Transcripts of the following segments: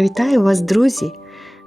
Вітаю вас, друзі!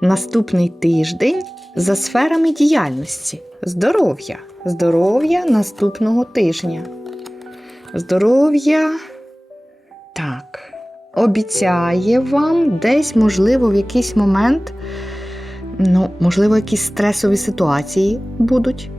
Наступний тиждень за сферами діяльності. Здоров'я. Здоров'я наступного тижня. Здоров'я. Так. Обіцяє вам десь, можливо, в якийсь момент, ну, можливо, якісь стресові ситуації будуть.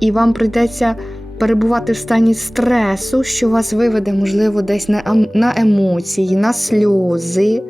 І вам прийдеться перебувати в стані стресу, що вас виведе, можливо, десь на, ем- на емоції, на сльози.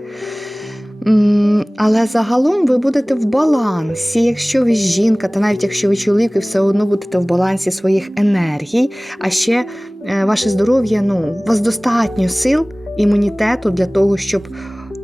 Але загалом ви будете в балансі, якщо ви жінка, та навіть якщо ви чоловік, ви все одно будете в балансі своїх енергій. А ще е, ваше здоров'я, ну, у вас достатньо сил, імунітету для того, щоб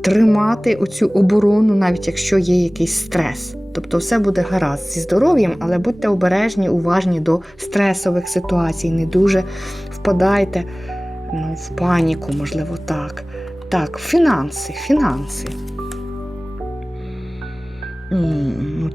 тримати оцю оборону, навіть якщо є якийсь стрес. Тобто все буде гаразд зі здоров'ям, але будьте обережні, уважні до стресових ситуацій, не дуже впадайте ну, в паніку, можливо, так. Так, фінанси, фінанси.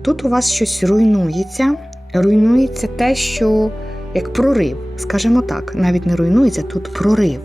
Тут у вас щось руйнується. Руйнується те, що як прорив, скажімо так, навіть не руйнується, тут прорив.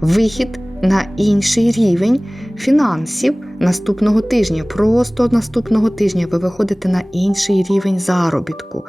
Вихід на інший рівень фінансів наступного тижня. Просто наступного тижня ви виходите на інший рівень заробітку,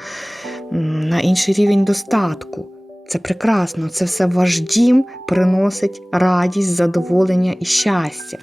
на інший рівень достатку. Це прекрасно, це все ваш дім приносить радість, задоволення і щастя.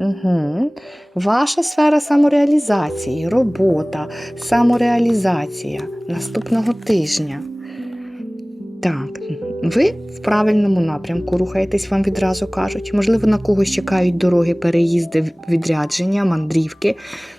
Угу. Ваша сфера самореалізації, робота, самореалізація наступного тижня. Так, ви в правильному напрямку рухаєтесь, вам відразу кажуть. Можливо, на когось чекають дороги, переїзди, відрядження, мандрівки.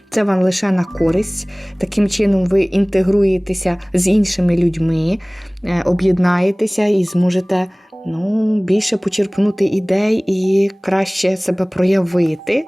Це вам лише на користь. Таким чином, ви інтегруєтеся з іншими людьми, е, об'єднаєтеся і зможете ну, більше почерпнути ідей і краще себе проявити.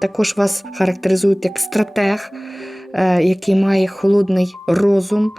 Також вас характеризують як стратег, е, який має холодний розум,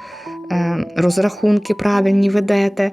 е, розрахунки правильні ведете.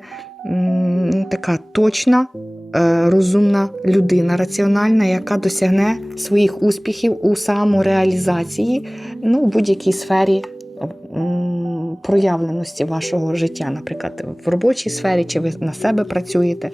Така точна, е, розумна людина, раціональна, яка досягне своїх успіхів у самореалізації ну, у будь-якій сфері проявленості вашого життя, наприклад, в робочій сфері, чи ви на себе працюєте.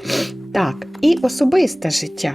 Так, і особисте життя.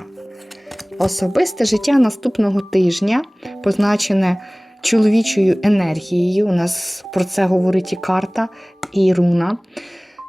Особисте життя наступного тижня позначене чоловічою енергією. У нас про це говорить і карта, і руна.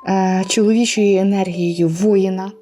Е, Чоловічою енергією воїна,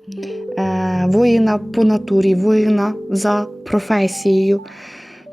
е, воїна по натурі, воїна за професією.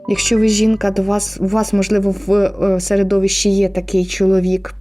Якщо ви жінка, до вас, у вас, можливо, в е, середовищі є такий чоловік,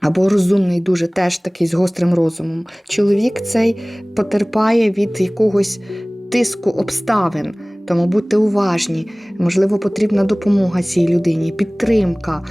або розумний, дуже теж такий з гострим розумом. Чоловік цей потерпає від якогось тиску обставин. Тому будьте уважні, можливо, потрібна допомога цій людині, підтримка.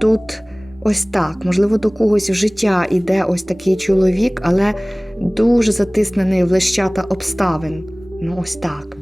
Тут ось так, можливо, до когось в життя йде ось такий чоловік, але дуже затиснений в лещата обставин. Ну, ось так.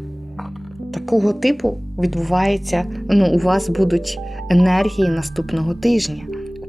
Такого типу відбувається, ну, у вас будуть енергії наступного тижня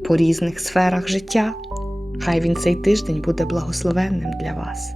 по різних сферах життя. Хай він цей тиждень буде благословенним для вас.